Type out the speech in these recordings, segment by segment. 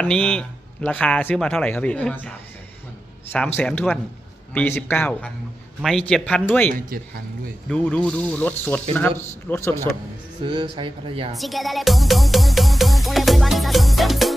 คันนี้ราคาซื้อมาเท่าไหร่ครับพี่ได้มาสามแสนคนสามแสนทวน ปีไม่สิบเก้าพันไม่เจ็ดพันด้วยไม่เจ็ดพันด้วย ดูดูดูรถสดเป็นนะครับรถรถสดสด ฝรั่งซื้อใช้พัทยา Así que dale pum pum pum pum pum pum le vuelvan esa zum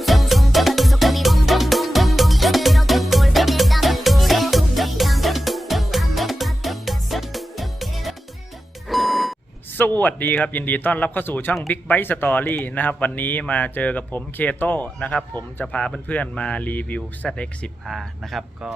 สวัสดีครับ ยินดีต้อนรับเข้าสู่ช่อง Big Bite Story นะครับ วันนี้มาเจอกับผมเคโตนะครับ ผมจะพาเพื่อนๆมารีวิว ZX10R นะครับ ก็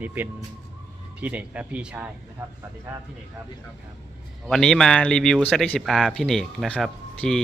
นี่เป็นพี่เนกและพี่ชายนะครับ สวัสดีครับพี่เนกครับครับ วันนี้มารีวิว ZX10R พี่เนกนะครับ ที่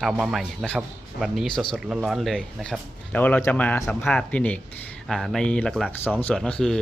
เอามาใหม่นะครับ วันนี้สดๆร้อนๆเลยนะครับ แล้วเราจะมาสัมภาษณ์พี่เนกอ่าในหลักๆ 2 ส่วนก็คือ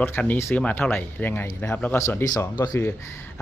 รถคันนี้ซื้อมาเท่าไหร่ยังไงนะครับ แล้วก็ส่วนที่ 2 ก็คือ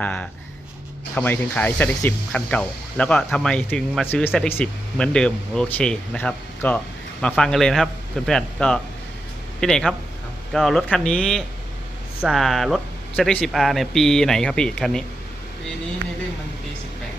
อ่า ทำไมถึงขาย ZX10 คันเก่า แล้วก็ทำไมถึงมาซื้อ ZX10 เหมือนเดิมโอเคนะครับ ก็มาฟังกันเลยนะครับเพื่อนๆก็พี่เนกครับครับ ก็รถคันนี้สารถ ZX10R เนี่ยปีไหนครับพี่คันนี้ ปีนี้ในเล่มมันปีสิบแปด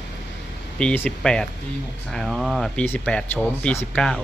ปี 18 ปีหกสาอ๋อมปี 18โฉมปี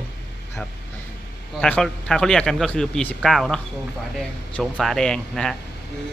19 ครับก็ถ้าเขาถ้าเขาเรียกกันก็คือปี 19 เนาะโชมฝาแดงโฉมฝาแดงนะฮะคือ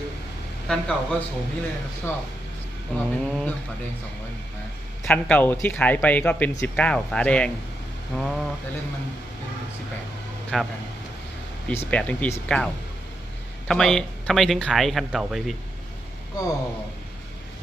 คันเก่าก็โฉมนี้เลยครับชอบเพ ราะว่าเป็นอืมเครื่องฝาแดงสองร้อยหนึ่งนะคันเก่าที่ขายไปก็เป็น 19 ฝาแดง อ๋อ แต่เล่มมันเป็นสิบแปดครับ ปี 18 ถึงปี 19ทำไมทำไมถึงขายคันเก่าไปพี่ ก็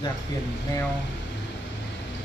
อยากเปลี่ยนแนว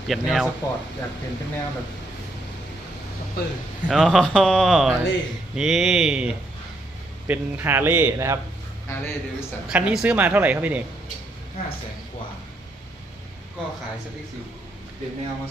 เปลี่ยนแนวสปอร์ตอยากเปลี่ยนเป็นแนวแบบช็อปเปอร์อ๋อ Harley นี่ เป็นฮาร์เลย์นะครับ ฮาร์เลย์เดวิสันคันนี้ซื้อมาเท่าไหร่ครับพี่เนกห้าแสนกว่า ก็ขายสักอีกสิบเปลี่ยนแนวมา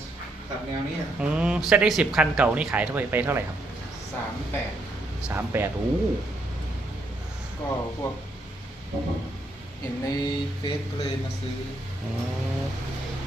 ตัดแนวนี้อืม ZX10 คันเก่านี่ขายเท่าไหร่ไปเท่าไหร่ครับสามแปด38โอ้ก็พวก เห็นในเฟซก็เลยมาซื้ออืม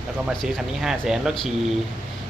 แล้วก็มาซื้อคันนี้ห้าแสนแล้วขี่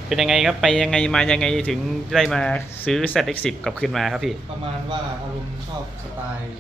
เป็นยังไงครับไปยังไงมายังไงถึงได้มาซื้อ ZX10 กลับขึ้นมาครับพี่ ประมาณว่าอารมณ์ชอบสไตล์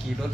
ขี่รถ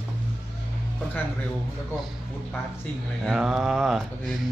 ค่อนข้างเร็วแล้วก็บูทปาร์ตซิ่งอะไรอ๋เงี้ยอ ประเด็น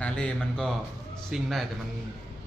ฮาร์เลย์มันก็ซิ่งได้แต่มัน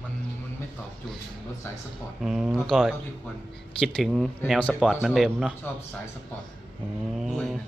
มันมันไม่ตอบโจทย์ของรถสายสปอร์ตอืมเท่าก็ เท่าที่ควรคิดถึงแนวสปอร์ตเหมือนเดิมเนาะชอบสายสปอร์ต อืด้วยมนะ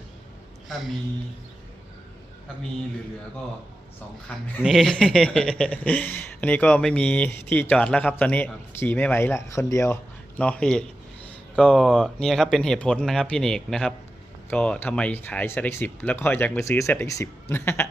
ถ้ามี ถ้ามีเหลือๆก็สองคัน นี่ อันนี้ก็ไม่มีที่จอดแล้วครับ ตอนนี้ครับ ขี่ไม่ไหวละคนเดียวเนาะพี่ก็เนี่ยครับเป็นเหตุผลนะครับพี่เนกนะครับ ก็ทำไมขาย ZX10 แล้วก็อยากมาซื้อ ZX10 นะฮะ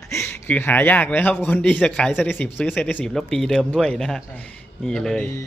คือหายากนะครับ คนที่จะขาย ZX10 ซื้อ ZX10 แล้วปีเดิมด้วยนะฮะ ใช่นี่เลย แวพอดี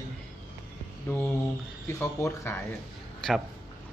ดูที่เขาโพสต์ขายอะครับ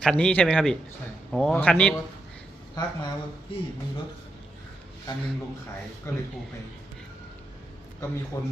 คันนี้ใช่ไหมครับพี่ ใช่โอ้แล้วคันนี้ เขาทักมาว่าพี่มีรถคันหนึงลงขายก็เลยโทรไป ก็มีคน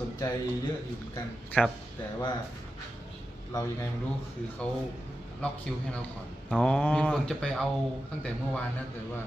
สนใจเยอะอยู่เหมือนกัน ครับ แต่ว่า เรายังไงไม่รู้คือเขา ล็อกคิวให้เราก่อน อ๋อ มีคนจะไปเอาตั้งแต่เมื่อวานนะแต่ว่า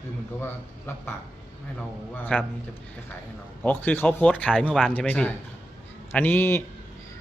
คือเหมือนกับว่ารับปากให้เราว่าครับ วันนี้จะจะขายให้เราอ๋อคือเขาโพสต์ขายเมื่อวานใช่ไหมพี่ ใช่อันนี้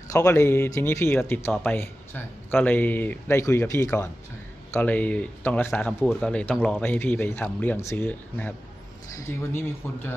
เขาก็เลยทีนี้พี่ก็ติดต่อไป ใช่ก็เลยได้คุยกับพี่ก่อน ใช่ ก็เลยต้องรักษาคำพูดก็เลยต้องรอไปให้พี่ไปทำเรื่องซื้อนะครับ จริงๆวันนี้มีคนจะ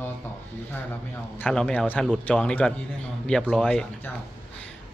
รอต่อหรือถ้าเราไม่เอาถ้าเราไม่เอาถ้าหลุดจองนี่ก็แน่นอนเรียบร้อยสามเจ้า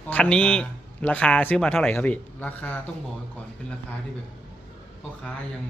เพราะคันนี้ราคา ราคาซื้อมาเท่าไหร่ครับพี่ ราคาต้องบอกไว้ก่อนเป็นราคาที่แบบพ่อค้ายัง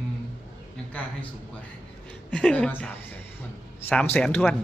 ยังกล้าให้สูงกว่าได้มาสามแสนทวนสามแสนทวน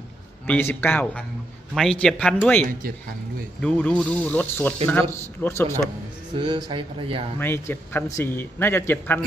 ปีไม่สิบเก้าพันไม่เจ็ดพันด้วยไม่เจ็ดพันด้วย ดูดูดูรถสดเป็นนะครับรถรถสดสดซื้อใช้พัทยาไม่เจ็ดพันสี่น่าจะเจ็ดพัน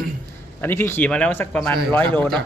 อันนี้พี่ขี่มาแล้วสักประมาณใช่ร้อยขับโลจาเนาะก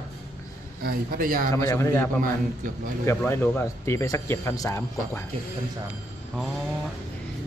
อ่าพัทยาขับมาจากพัทยาประมาณ เกือบร้อยโลเกือบร้อยโลก็ตีไปสักเจ็ดพันสามกว่ากว่าเจ็ดพันสามอ๋อ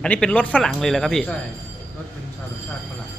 อันนี้เป็นรถฝรั่งเลยเหรอครับพี่ ใช่รถเป็นชาวต่างชาติฝรั่ง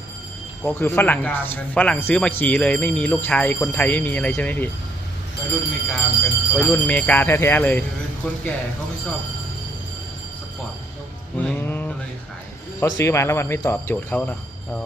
ก็คือฝรั่งรุ่นกลางกัน ฝรั่งซื้อมาขี่เลย ไม่มีลูกชายคนไทยไม่มีอะไรใช่ไหมพี่วัยรุ่นอเมริกาเหมือนกันวัยรุ่นอเมริกาแท้ๆเลยเป็นคนแก่เขาไม่ชอบสปอร์ตเขาเมื่อยอืม ก็เลยขาย เขาซื้อมาแล้วมันไม่ตอบโจทย์เขาเนาะอ๋อ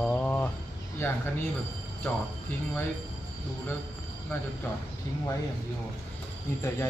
อย่างคันนี้แบบจอดทิ้งไว้ ดูแล้วน่าจะจอดทิ้งไว้อย่างเดียว มีแต่ใย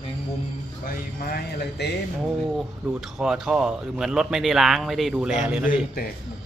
แมงมุมใบไม้อะไรเต็มไปหมโอ้ดเลยดูท่อท่อเหมือนรถไม่ได้ล้างไม่ได้ดูแลเลยนะพี่แตกหมด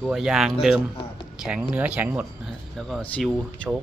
ตัวยางเดิมได้สภาพแข็งเนื้อแข็งหมดนะฮะแล้วก็ซิลโชค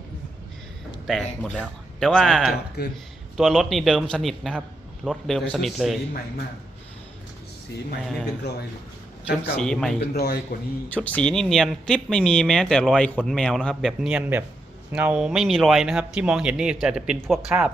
แตกหมดแล้ว แต่ว่าสยจอดเกินตัวรถนี่เดิมสนิทนะครับ รถเดิมสนิทเลยสีใหม่มาก สีใหม่ไม่เป็นรอยเลยชุดสีใหม่นเป็นรอยกว่านี้ ชุดสีนี่เนียนกริบไม่มีแม้แต่รอยขนแมวนะครับ แบบเนียนแบบ เงาไม่มีรอยนะครับ ที่มองเห็นนี่จะจะเป็นพวกคราบ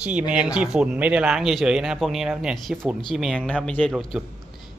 ขี้แมงขี้ฝุ่นไม่ได้ล้างเฉยๆนะครับพวกนี้นะครับเนี่ยขี้ฝุ่นขี้แมงนะครับ ไม่ใช่โรยจุด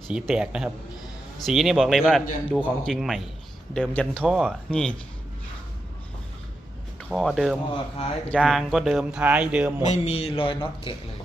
สีแตกนะครับ สีนี่บอกเลยว่าดูของจริงใหม่ เดิมยันท่อนี่ ท่อเดิมท่อท้ายก็ ยางก็เดิมท้ายเดิมหมด ไม่มีรอยน็อตแกะเลย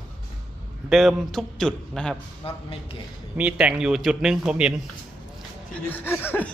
เดิมทุกจุดนะครับ น็อตไม่แกะเลยมีแต่งอยู่จุดหนึงผมเห็น ที่ยึด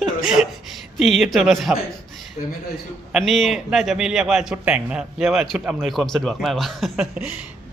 โทรศัพท์ ที่ยึดโทรศัพท์ แต่ไม่ได้ชุดอันนี้น่าจะไม่เรียกว่าชุดแต่งนะครับ เรียกว่าชุดอำนวยความสะดวกมากกว่า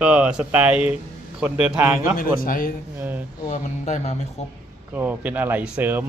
ก็สไตล์คนเดินทางก็เนาะไม่คได้นใช้เออ เพราะว่ามันได้มาไม่ครบ ก็เป็นอะไรเสริม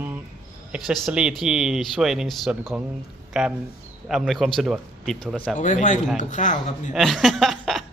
อ็อกเซสซอรีที่ช่วยในส่วนของการอำนวยความสะดวกติดโทรศัพท์เอาไว้ห้อยถุงทางกับข้าวครับเนี่ย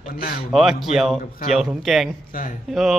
วันหน้าผมเพราะว่าเกี่ยวห้อถุงบข้าเกี่ยวถุงแกง ใช่ โอ้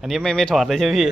อันนี้ไม่ไม่ถอดเลยใช่ไหมพี่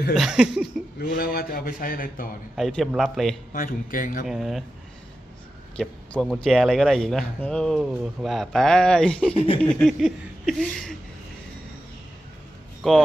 รู้แล้วว่าจะเอาไปใช้อะไรต่อเนี่ยไอเทมลับเลย ห้อยถุงแกงครับ เออ เก็บพวงกุญแจอะไรก็ได้อีกนะอ่าโอ้ว่าไป ก็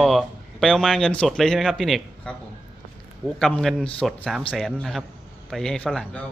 ไปเอามาเงินสดเลยใช่ไหมครับพี่เนกครับผมโอ้กำเงินสดสามแสนนะครับ ไปให้ฝรั่งแล้ว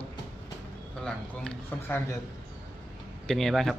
ฝรั่งก็ค่อนข้างจะเป็นไงบ้างครับ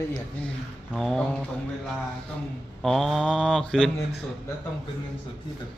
ละเอียดนิดนึงอ๋อ ต้องตรงเวลาต้องอ๋อคือต้องเงินสดและต้องเป็นเงินสดที่แบบ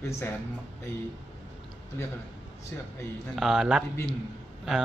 เป็นแสนไอเรียกอะไรเชือกไอ้นั่นอ่ารัดที่บิน อ๋อ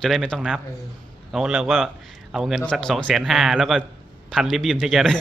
จะได้ไม่ต้องนับเออแล้วเราก็เอาเงินสักต้สอองงเอาแสนห้าแล้วก็พันริบบิ้นให้แกได้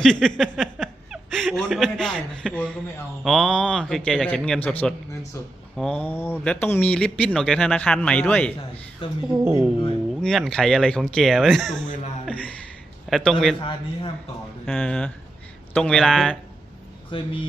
โอนก็ไม่ได้นะโอนก็ไม่เอาอ๋อคือแกอยากเห็นเงินสดเงินสดๆอ๋อแล้วต้องมีริบบิ้นออกจากธนาคารใหม่ด้วย ใช่ต้องมีโอ้โหด้วยเงื่อนไขอะไรของแกวะเนี่ยตรงเวลาเลยเอ้ยตรงเวลธนาคารนี้ห้ามต่อเลย เออตรงเวลา เคยมี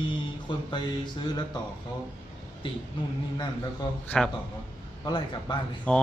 คนไปซื้อแล้วต่อเขาตินู่นนี่นั่นแล้วก็ครับ ต่อเขา เขาไล่กลับบ้านเลย อ๋อ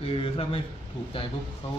คือถ้าไม่ถูกใจปุ๊บเขา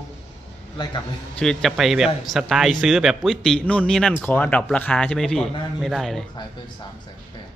ไล่กลับเลย คือจะไปแบบใช่สไตล์ซื้อแบบอุ้ยตินู่นนี่นั่นขอดรอปราคาใช่ไหมพี่ ก่อนหน้านี้ไม่ได้เลย ขาขายไปสามแสนแปด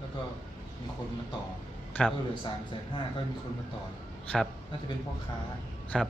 แล้วก็มีคนมาต่อครับ ก็เหลือสามแสนห้าก็มีคนมาต่อ ครับ น่าจะเป็นพ่อค้าครับ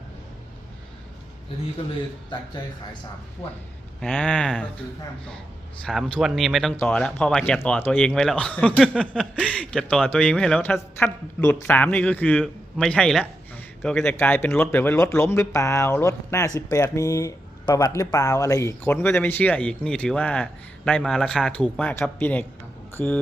ทีนี้ก็เลยตัดใจขายสามทวนอ่า ก็คือห้ามต่อ สามทวนนี่ไม่ต้องต่อแล้ว เพราะว่าแกต่อตัวเองไว้แล้ว แกต่อตัวเองไว้แล้ว ถ้าถ้าหลุดสามนี่ก็คือไม่ใช่แล้วครับก็จะกลายเป็นรถแบบว่ารถล้มหรือเปล่ารถหน้า18มีประวัติหรือเปล่าอะไรอีกคนก็จะไม่เชื่ออีกนี่ถือว่าได้มาราคาถูกมากครับพี่เนกครับผมคือ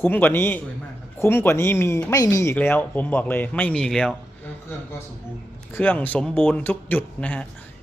คุ้มกว่านี้สวยมากครับคุ้มกว่านี้มีไม่มีอีกแล้ว ผมบอกเลยไม่มีอีกแล้วแล้วเครื่องก็สมบูรณ์ เครื่องสมบูรณ์ทุกจุดนะฮะเรา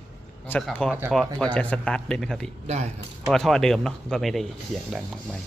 สขับพอมาจากพอพัทยาพอจะสตาร์ทได้ไหมครับพี่ ได้ครับ เพราะว่าท่อเดิมเนาะก็ไม่ได้เสียงดังมากมาย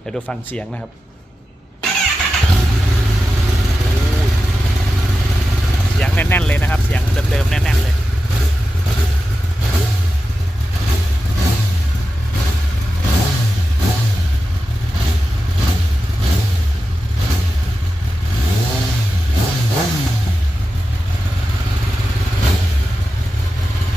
เดี๋ยวดูฟังเสียงนะครับเสียงแน่นๆเลยนะครับ เสียงเดิมๆแน่นๆเลย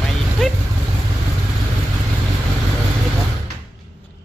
ไม่คลิป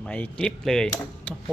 ไม่คลิปเลย โอ้โห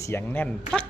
เสียงแน่นปัก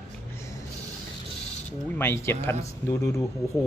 อุ้ยไม่เจ็ดพันดูดูดูโอ้โห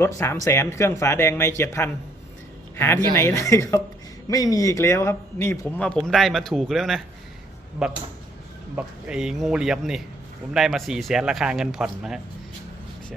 รถสามแสนเครื่องฝาแดงไม่เจ็ดพันหาที่ไหนได้ครับ ไม่มีอีกแล้วครับ นี่ผมว่าผมได้มาถูกแล้วนะ บักบักไอ้งูเหลี่ยมนี่ ผมได้มาสี่แสนราคาเงินผ่อนนะฮะ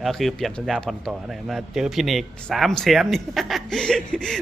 ก็คือเปลี่ยนสัญญาผ่อนต่อนะมาเจอพี่เนกสามแสนนี่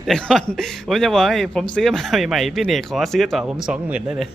แต่ก่อนผมจะบอกให้ผมซื้อมาใหม่ๆพี่เนกขอซื้อต่อผมสองหมื่นได้เลย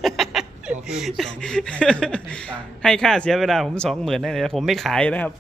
ขอเพิ่มอีกสองหมื่นให้เพิ่มให้ตังค์ให้ค่าเสียเวลาผมสองหมื่นได้เลยผมไม่ขายนะครับ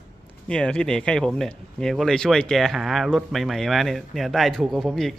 เนี่ยพี่เนกให้ผมเนี่ยเนี่ยก็เลยช่วยแกหารถใหม่ ๆ มาเนี่ยเนี่ยได้ถูกกว่าผมอีก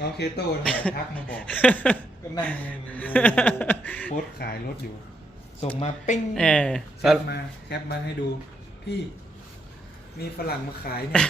น้องเคโต้เนี่ยทักมาบอก ก็นั่งดูโพสต์ขายรถอยู่ ส่งมาปิ้งเออ แคปมาแคปมาให้ดู พี่ มีฝรั่งมาขายเนี่ย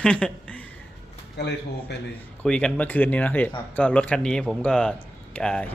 ก็เลยโทรไปเลย คุยกันเมื่อคืนนี้นะพี่ครับ ก็รถคันนี้ผมก็อ่า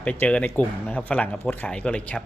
ไปเจอในกลุ่มนะครับฝรั่งกับโพสต์ขายก็เลยแคป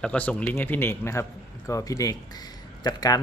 แล้วก็ส่งลิงก์ให้พี่เนกนะครับ ก็พี่เนกจัดการ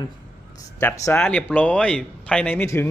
จัดซะเรียบร้อย ภายในไม่ถึง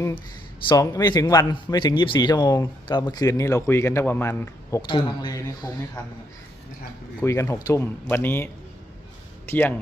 สองไม่ถึงวันไม่ถึงยี่สิบสี่ชั่วโมง ก็เมื่อคืนนี้เราคุยกันทั้งประมาณหกถ้าทุ่มลังเลเนี่ยคงไม่ทันอะไม่ทันคนอื่นคุยกันหกทุ่ม วันนี้เที่ยง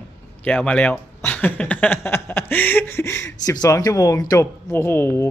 แกเอามาแล้วสิบสองชั่วโมงจบ โอ้โห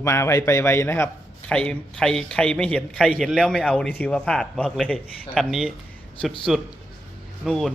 มาไวไปไวนะครับใค รใครใครไม่เห็นใครเห็นแล้วไม่เอานี่ถือว่าพลาดบอกเลยคันนี้สุดๆนู่น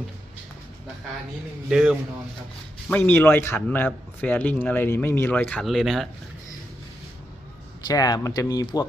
ราคานี้ไม่มีเดิม แน่นอนครับไม่มีรอยขันนะครับแฟริงอะไรนี่ไม่มีรอยขันเลยนะฮะแค่มันจะมีพวก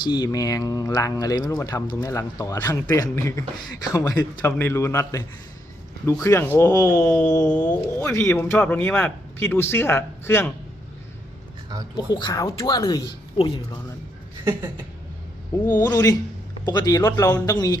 ขี้แมงรังอะไรไม่รู้มาทำตรงเนี้ยรังต่อรังเตียนนึงเข้ามาทำในรูน็อตเลยดูเครื่อง โอ้โหพี่ผมชอบตรงนี้มาก พี่ดูเสื้อเครื่องขาวจุ๊โอ้โหขาวจั่วเลย โอ้ยร้อนแล้ว โอ้โหดูดิ ปกติรถเราต้องมี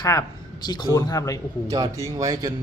คราบขี้โคลนคราบอะไรโอ้โหจอดทิ้งไว้จน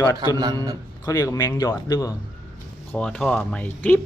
จอดจนทำรังครับเขาเรียกว่าแมงหยอดด้วยเปล่าคอท่อใหม่กริบ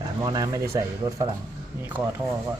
การหม้อน้ำไม่ได้ใส่รถฝรั่งนี่คอท่อก็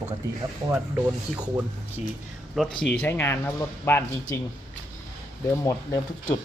ปกติครับ เพราะว่าโดนขี้โคลนขี่รถขี่ใช้งานครับ รถบ้านจริง ๆ เดิมหมดเดิมทุกจุด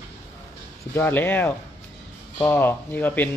สุดยอดแล้ว ก็นี่ก็เป็น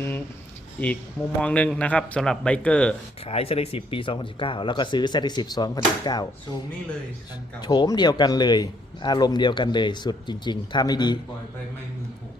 อีกมุมมองหนึ่งนะครับสำหรับไบเกอร์ขาย z 1 0ปี 2019 แล้วก็ซื้อ z 1 0 2019 โชมนี่เลยคันเก่าโฉมเดียวกันเลย อารมณ์เดียวกันเลยสุดจริง ๆ ถ้าไม่ดีปล่อยไปไม่หมื่นหก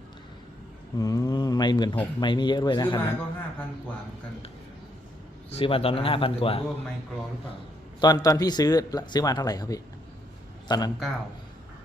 อืมไม่หมื่นหกไม่ไม่เยอะด้วยนะซื้อคันมานั้น ก็ห้าพันกว่าเหมือนกันซื้อมาตอนนั้น5,000กว่า แต่ไม่รู้ไมโครหรือเปล่าตอนตอนพี่ซื้อซื้อมาเท่าไหร่ครับพี่ ตอนนั้นเก้า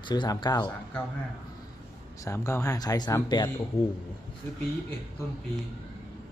ซื้อ สามเก้าสามเก้าห้าสามเก้าห้าขายสามแปดโอ้โห ซื้อปียี่สิบเอ็ดต้นปี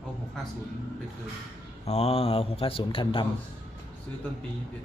เอาหกห้าศูนย์ไปเติมอ๋อหกห้าศูนย์คันดซื้อต้นปียี่สิบเอ็ด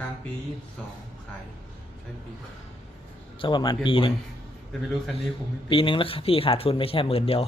กลางปียี่สิบสองขายใช้ปีำสักประมาณปีหนึ่งแต่ไม่รู้คันนี้คงไม่ปีหนึ่งแล้วครับพี่ขาดทุนไปแค่หมื่นเดียว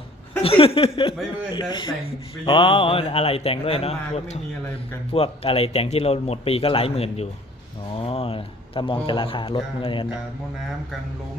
ไม่เมื่อนะแต่งไปเยอ๋อเหมืนกันอะไรแต่งด้วยเนอะ อัมาก็ไม่มีอะไรเหมือนกัน พวกอะไรแต่งที่เราหมดปีก็หลายหมื่นอยู่ อ๋อ ถ้ามองแต่ราคารถมันก็อย่างนั้น การหม้อน้ำการล้ม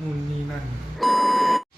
นู่นนี่นั่น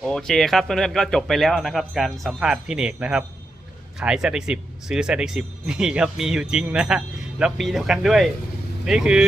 โอเคครับเพื่อนๆก็จบไปแล้วนะครับ การสัมภาษณ์พี่เนกนะครับ ขาย z 1 10 ซื้อ z 1 10 นี่ครับมีอยู่จริงนะฮะแล้วปีเดียวกันด้วย นี่คือ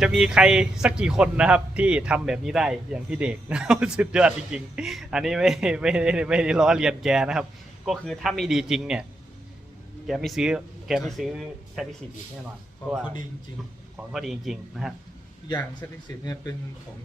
จะมีใครสักกี่คนนะครับ ที่ทำแบบนี้ได้อย่างพี่เด็กนะครับสุดยอดจริงๆ อันนี้ไม่ไม่ได้ไม่ได้ล้อเลียนแกนะครับ ก็คือถ้าไม่ดีจริงเนี่ย แกไม่ซื้อ แกไม่ซื้อแซดิสิอีกแน่นอนขเพองราะว่าเขาดีจริงของเขาดีจริงๆนะฮะๆอย่างเซติสิตเนี่ยเป็นของ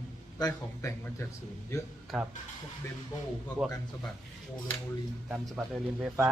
ได้ของแต่งมาจากศูนย์เยอะครับ พวกเบมโบพวกพวก กันสะบัดโอโรลินการสะบัดเรียนไฟฟ้า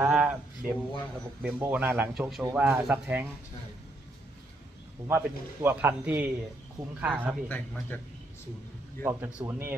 เบมโชว่า ระบบเบมโบหน้าหลังโชคโชว่าซับแท้ง ใช่ผมว่าเป็นตัวพันธุ์ที่คุ้มค่าครับได้พี่ของแต่งมาจากศูนย์เยอะออกจากศูนย์นี่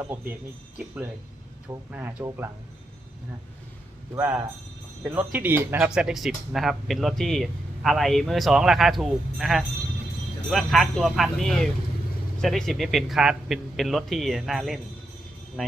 ระบบเบรกนี่กิ๊บเลย โชคหน้าโชคหลังนะฮะถือว่าเป็นรถที่ดีนะครับ ZX10 นะครับ เป็นรถที่อะไรมือสองราคาถูกนะฮะหรือว่าคาร์ดตัวพันนี่ ZX10 นี่เป็นคาร์ดเป็นเป็นรถที่น่าเล่นใน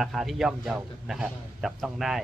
ราคาที่ย่อมเยานะครับจับต้องได้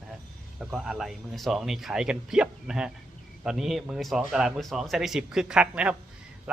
นะฮะแล้วก็อะไรมือสองนี่ขายกันเพียบนะฮะตอนนี้มือสองตลาดมือสอง ZX10 คึกคักนะครับ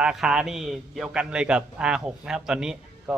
ราคานี่เดียวกันเลยกับ R6 นะครับ ตอนนี้ก็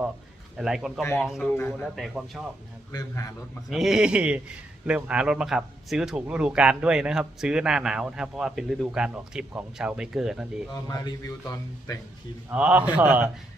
หลายๆคนก็มองดูแล้วแต่ความชอบนะครับ เริ่มหารถมาครับนี่ เริ่มหารถมาขับ ซื้อถูกฤดูกาลด้วยนะครับ ซื้อหน้าหนาวนะครับ เพราะว่าเป็นฤดูการออกทริปของชาวไบเกอร์นั่นเองเรามารีวิวตอนแต่งทีมอ๋อ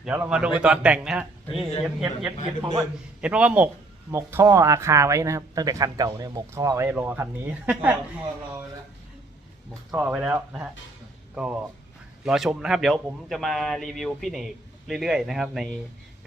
เดี๋ยวเรามาดูตอนแต่งนะฮะนี่เห็นเห็นเห็นเห็นผมว่าเห็นว่าหมกหมกท่ออาคาไว้นะครับ ตั้งแต่คันเก่าเนี่ยหมกท่อไว้รอคันนี้พ่อพ่อรอแล้วหมกท่อไว้แล้วนะฮะก็รอชมนะครับ เดี๋ยวผมจะมารีวิวพี่เนกเรื่อยๆนะครับ ใน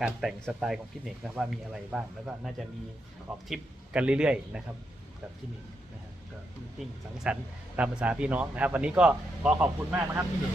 การแต่งสไตล์ของพี่เนกนะว่ามีอะไรบ้างแล้วก็น่าจะมีออกทริป กันเรื่อยๆนะครับกับพี่เนกนะฮะก็ติ้งสังสรรค์ตามภาษาพี่น้องนะครับ วันนี้ก็ขอขอบคุณมากนะครับพี่เนก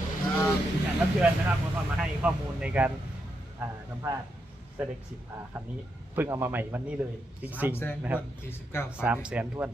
เป็นแขกรับเชิญนะครับที่มาให้ข้อมูลในการอ่าสัมภาษณ์เซเล็กสิบอาคันนี้เพิ่งเอามาใหม่วันนี้เลยจสาริมงแสนๆนะคครัรับบปีสิบเก้าสามแสนท้วน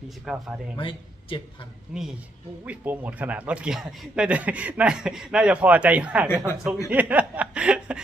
ปีสิบเก้าฟ้าแดงไม่เจ็ดพันนี่อุ้ยโปรโมทขนาดรถเกียร์น่าจะน่าน่าจะพอใจมากนะครับตรงนี้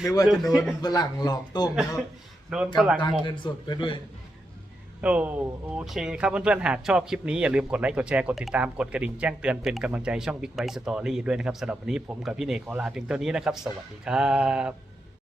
ไม่ว่าจะโดนฝรั่งหลอกต้มแล้วโดนฝรั่งกำตังหมกเงินสดไปด้วย โอ้โอเคครับเพื่อนๆหากชอบคลิปนี้ อย่าลืมกดไลค์ กดแชร์ กดติดตาม กดกระดิ่งแจ้งเตือนเป็นกำลังใจช่อง Big Byte Story ด้วยนะครับสำหรับวันนี้ผมกับพี่เนกขอลาเพียงเท่านี้นะครับ สวัสดีครับ